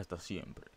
hasta siempre.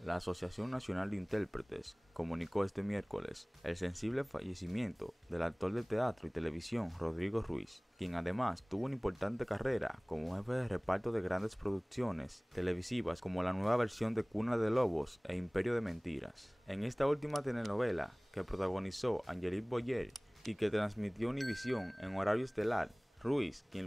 La Asociación Nacional de Intérpretes comunicó este miércoles el sensible fallecimiento del actor de teatro y televisión Rodrigo Ruiz, quien además tuvo una importante carrera como jefe de reparto de grandes producciones televisivas como la nueva versión de Cuna de Lobos e Imperio de Mentiras. En esta última telenovela que protagonizó Angelique Boyer y que transmitió Univisión en horario estelar, Ruiz, quien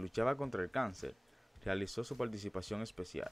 luchaba contra el cáncer, realizó su participación especial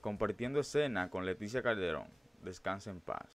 compartiendo escena con Leticia Calderón. Descansa en paz.